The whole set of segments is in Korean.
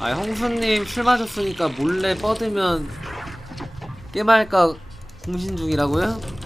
아 형수님 술 마셨으니까 몰래 뻗으면 깨말까 공신 중이라고요?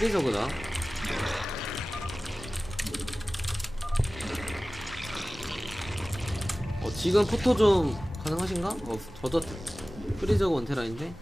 프리저그다 어 지금 포토 좀 가능하신가? 어 저도 프리저그 원테라인데.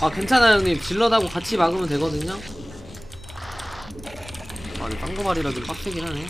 아 괜찮아요 형님. 질러다고 같이 막으면 되거든요 땅거발이라 좀 빡세긴 하네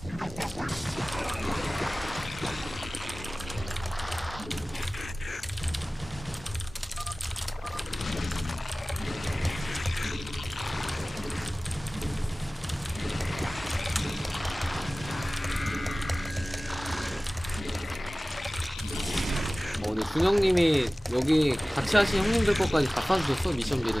준영님이 여기 같이 하신 형님들 것까지 다 사주셨어? 미션비를.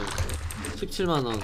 17만원.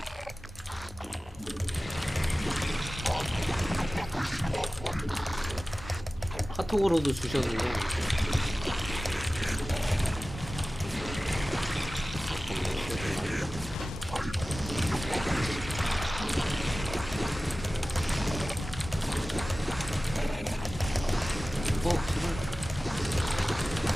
카톡으로도 주셨는데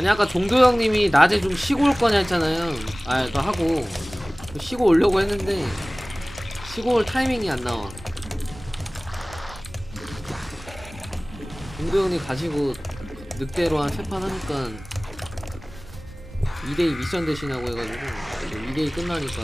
아니 아까 종도 형님이 낮에 좀 쉬고 올 거냐 했잖아요. 아, 그거 하고 쉬고 오려고 했는데 쉬고 올 타이밍이 안 나와. 종도 형님 가시고 늑대로 한 세 판 하니까 2대2 미션 대신하고 해가지고 2대2 끝나니까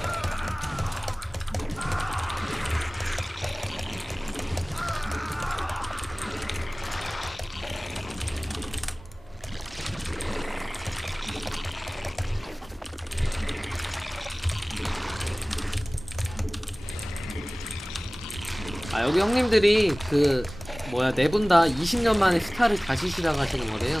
여기 형님들이 그 뭐야 네 분 다 20년 만에 스타를 다시 시작하시는 거래요.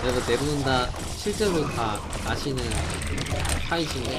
그래서 네 분 다 실제로 다 아시는 사이신데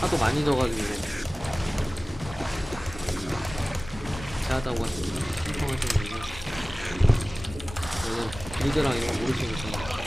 하도 많이 져가지고 제하다고 하시는 신청하시는 분이 저는 빌드랑 이런 거 모르시니까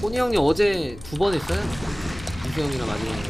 꼬니 형님 어제 두 번 했어요? 형이랑 마지막에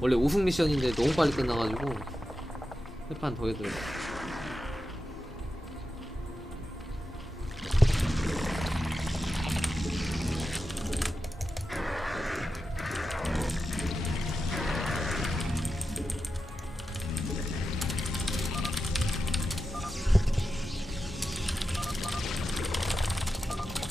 원래 우승 미션인데 너무 빨리 끝나가지고 세 판 더 해도 어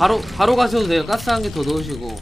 바로 바로 가셔도 돼요. 가스 한 개 더 넣으시고.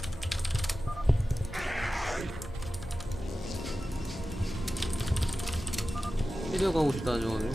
해려 가고 싶다 하셔가지고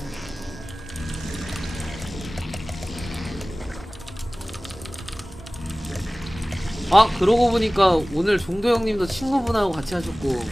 아 그러고 보니까 오늘 종도 형님도 친구분하고 같이 하셨고.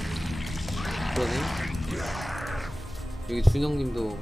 그러네. 여기 준영님도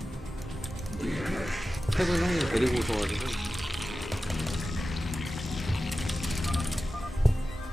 세분 형님 데리고 오셔가지고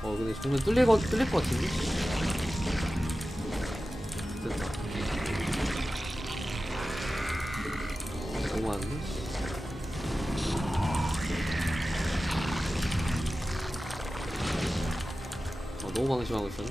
어 근데 죽으면 뚫릴 거 뚫릴 것 같은데? 됐다. 너무 안 돼? 어 너무 방심하고 있었네.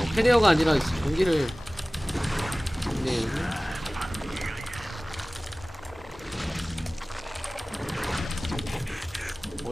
어, 캐리어가 아니라 공기를.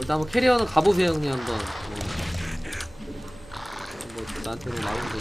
일단 한번 캐리어는 가보세요 형님 한번. 뭐, 뭐 나한테는 나오는데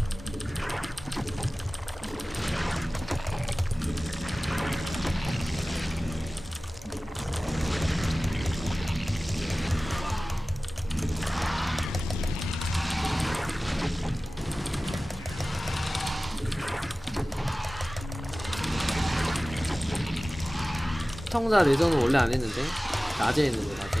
시청자 레전은 원래 안 했는데 낮에 했는데 낮에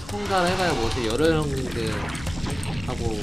시청자를 해봐야 뭐 어때 열혈 형님들 하고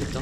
했죠?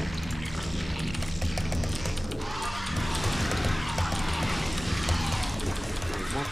와,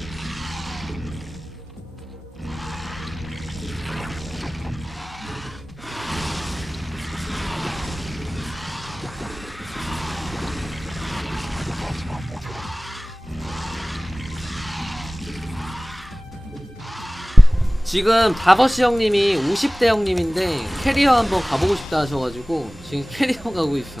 지금 다버시 형님이 50대 형님인데 캐리어 한번 가보고 싶다 하셔가지고 지금 캐리어 가고 있어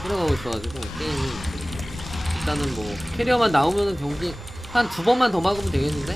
캐리어 가고 있어가지고 게임이 일단은 뭐 캐리어만 나오면은 경기 한 두 번만 더 막으면 되겠는데?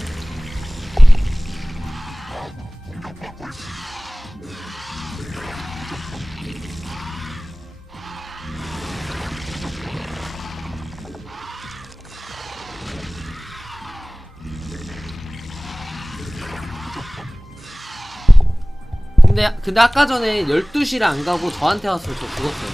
근데 아까 전에 12시를 안 가고 저한테 와서 저 죽었어요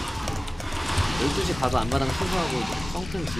12시 가도 안마당 취소하고 성튼 지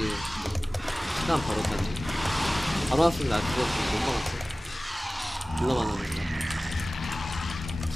시간 벌었다니. 바로 왔으면 나 죽었어 못 막았어. 불러 만났는데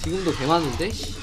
지금도 개 많은데? 씨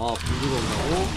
아, 분리가 온다고?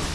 음.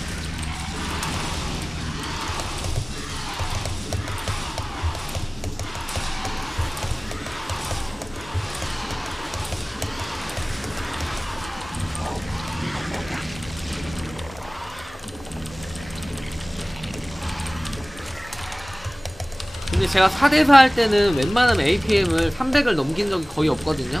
제가 4대4 할 때는 웬만하면 APM을 300을 넘긴 적이 거의 없거든요?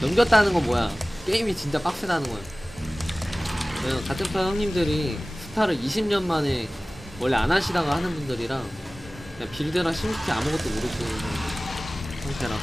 넘겼다는 건 뭐야? 게임이 진짜 빡세다는 거예요. 왜냐면 같은 편 형님들이 스타를 20년 만에 원래 안 하시다가 하는 분들이랑 그냥 빌드랑 심시티 아무것도 모르시는 상태라서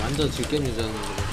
완전 질겜 유저하는 거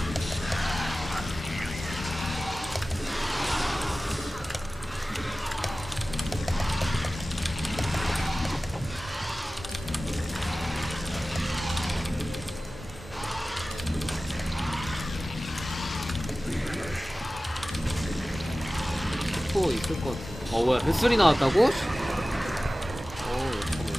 고거 있을 것 같아. 어 뭐야 뱃소리 나왔다고? 어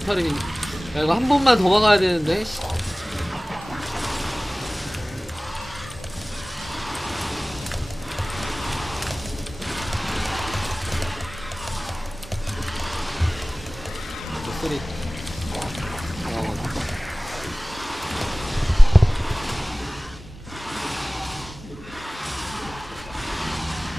무탈이 야 이거 한 번만 더 막아야 되는데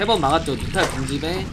세 번 막았죠. 뮤탈 빈집에.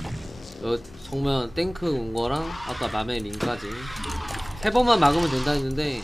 어, 정면 탱크 온 거랑 아까 맘의 링까지. 세 번만 막으면 된다 했는데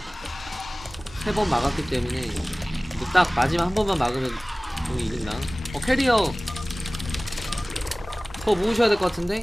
세 번 막았기 때문에 딱 마지막 한 번만 막으면 종이 이긴다. 어 캐리어 더 모으셔야 될 것 같은데?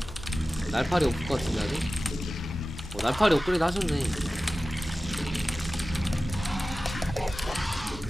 날파리 없을 것 같은데 아직? 어, 날파리 업그레이드 하셨네.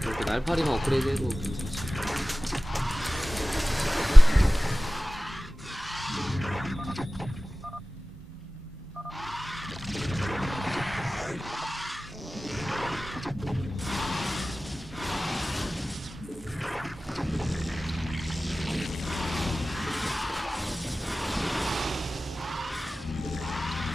이렇게 날파리만 업그레이드 해도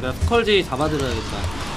내가 스컬지 잡아드려야겠다.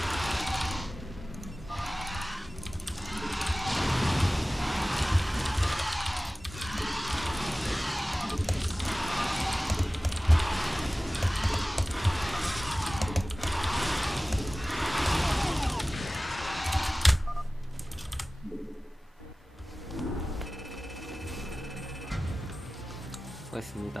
수고했습니다.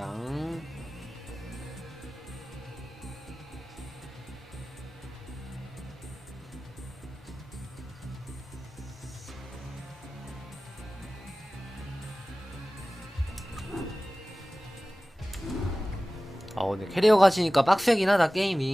아 오늘 캐리어 가시니까 빡세긴 하다 게임이